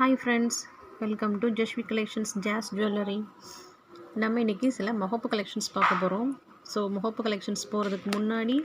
Hi friends welcome to Jashvi collections Jas jewellery நம்ம இன்றைக்கி சில முகப்பு கலெக்ஷன்ஸ் பார்க்க போகிறோம் ஸோ முகப்பு கலெக்ஷன்ஸ் போகிறதுக்கு முன்னாடி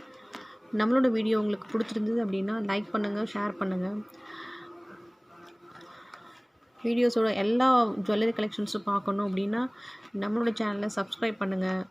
நம்மளோட வீடியோ உங்களுக்கு பிடிச்சிருந்தது அப்படின்னா லைக் பண்ணுங்கள் ஷேர் பண்ணுங்கள் வீடியோஸோட எல்லா ஜுவல்லரி கலெக்ஷன்ஸும் பார்க்கணும் அப்படின்னா நம்மளோட சேனலை சப்ஸ்கிரைப் பண்ணுங்கள்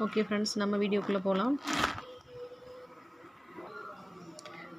ஓகே ஃப்ரெண்ட்ஸ் நம்ம வீடியோக்குள்ளே போகலாம்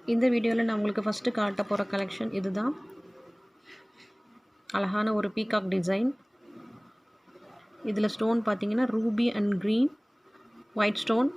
இந்த வீடியோவில் நான் உங்களுக்கு ஃபஸ்ட்டு காட்ட போகிற கலெக்ஷன் இதுதான். அழகான ஒரு பீகாக் டிசைன் இதில் ஸ்டோன் பார்த்தீங்கன்னா ruby and green white stone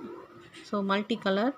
so multi colour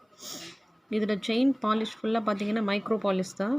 இதில் செயின் பாலிஷ் ஃபுல்லாக பார்த்தீங்கன்னா மைக்ரோ பாலிஷ் தான்.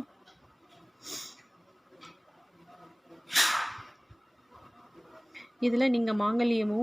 இதில் நீங்கள் மாங்கல்யமோ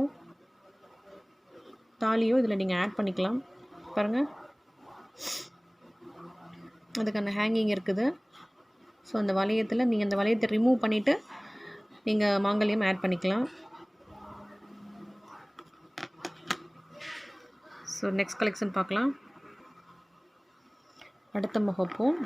தாலியோ இதில் நீங்கள் ஆட் பண்ணிக்கலாம். பாருங்கள் அதுக்கான ஹேங்கிங் இருக்குது. ஸோ அந்த வளையத்தில் நீங்கள் அந்த வளையத்தை ரிமூவ் பண்ணிவிட்டு நீங்கள் மாங்கல்யம் ஆட் பண்ணிக்கலாம். ஸோ நெக்ஸ்ட் கலெக்ஷன் பார்க்கலாம். அடுத்த முகப்பும்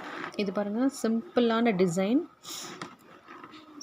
இது பாருங்கள் சிம்பிளான டிசைன்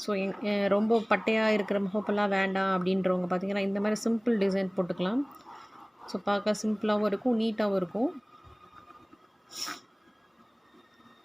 ஸோ எங் ரொம்ப பட்டையாக இருக்கிற முகப்பெல்லாம் வேண்டாம் அப்படின்றவங்க பார்த்தீங்கன்னா இந்த மாதிரி சிம்பிள் டிசைன் போட்டுக்கலாம். ஸோ பார்க்க சிம்பிளாகவும் இருக்கும் நீட்டாகவும் இருக்கும்.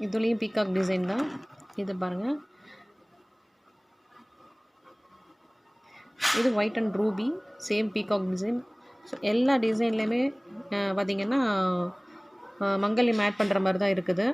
இதுலேயும் பீகாக் டிசைன் தான். இது பாருங்கள் இது white and ruby same peacock design so எல்லா டிசைன்லேயுமே பார்த்திங்கன்னா மங்கல்யம் ஆட் பண்ணுற மாதிரி தான் இருக்குது.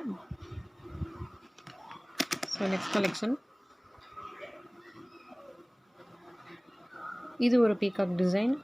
ஸோ நெக்ஸ்ட் கலெக்ஷன் இது ஒரு பீகாக் டிசைன்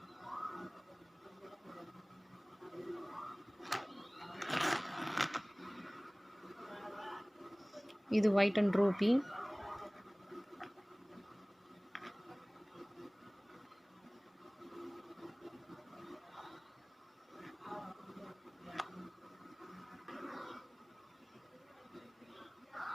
இது ஒயிட் அண்ட் ரூபி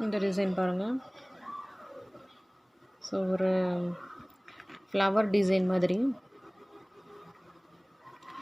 இந்த டிசைன் பாருங்கள் ஸோ ஒரு ஃப்ளவர் டிசைன் மாதிரி.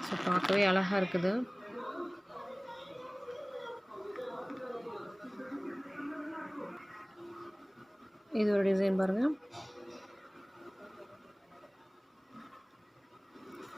ஸோ பார்க்கவே அழகாக இருக்குது. இது ஒரு டிசைன் பாருங்கள்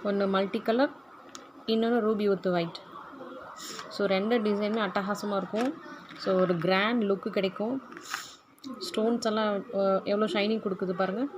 ஒன்று மல்டி கலர் இன்னொன்று ரூபி ஒத்து ஒயிட் ஸோ ரெண்டு டிசைனுமே அட்டகாசமாக இருக்கும். ஸோ ஒரு கிராண்ட் லுக்கு கிடைக்கும். ஸ்டோன்ஸ் எல்லாம் எவ்வளோ ஷைனிங் கொடுக்குது பாருங்கள்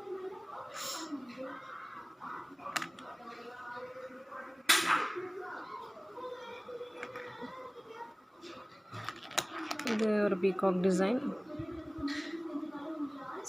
இது ஒரு பீகாக் டிசைன்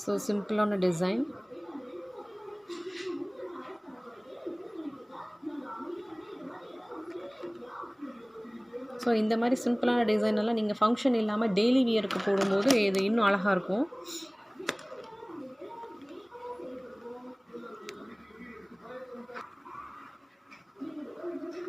ஸோ சிம்பிளான டிசைன் ஸோ இந்த மாதிரி சிம்பிளான டிசைன் எல்லாம் நீங்கள் ஃபங்க்ஷன் இல்லாமல் டெய்லி வியருக்கு போடும்போது இது இன்னும் அழகாக இருக்கும்.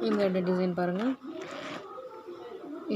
இந்த டிசைன் பாருங்கள்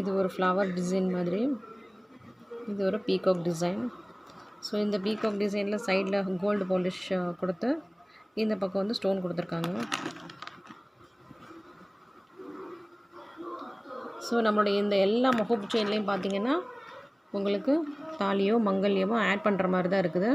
இது ஒரு ஃப்ளவர் டிசைன் மாதிரி. இது ஒரு பீகாக் டிசைன் ஸோ இந்த பீகாக் டிசைனில் சைடில் கோல்டு பாலிஷ் கொடுத்து இந்த பக்கம் வந்து ஸ்டோன் கொடுத்துருக்காங்க. ஸோ நம்மளுடைய இந்த எல்லா மொஹப் செயின்லேயும் பார்த்தீங்கன்னா உங்களுக்கு தாலியோ மங்கல்யமோ ஆட் பண்ணுற மாதிரி தான் இருக்குது.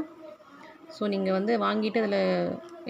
ஸோ நீங்கள் வந்து வாங்கிட்டு அதில்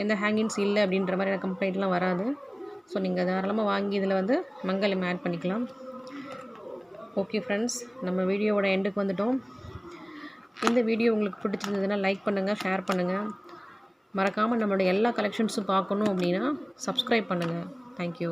எந்த ஹேங்கிங்ஸ் இல்லை அப்படின்ற மாதிரி கம்ப்ளைண்ட்லாம் வராது. ஸோ நீங்கள் தாராளமாக வாங்கி இதில் வந்து மங்கல்யம் ஆட் பண்ணிக்கலாம். ஓகே ஃப்ரெண்ட்ஸ் நம்ம வீடியோவோட எண்டுக்கு வந்துட்டோம். இந்த வீடியோ உங்களுக்கு பிடிச்சிருந்ததுன்னா லைக் பண்ணுங்கள் ஷேர் பண்ணுங்கள் மறக்காமல் நம்மளோட எல்லா கலெக்ஷன்ஸும் பார்க்கணும் அப்படின்னா சப்ஸ்கிரைப் பண்ணுங்கள் தேங்க்யூ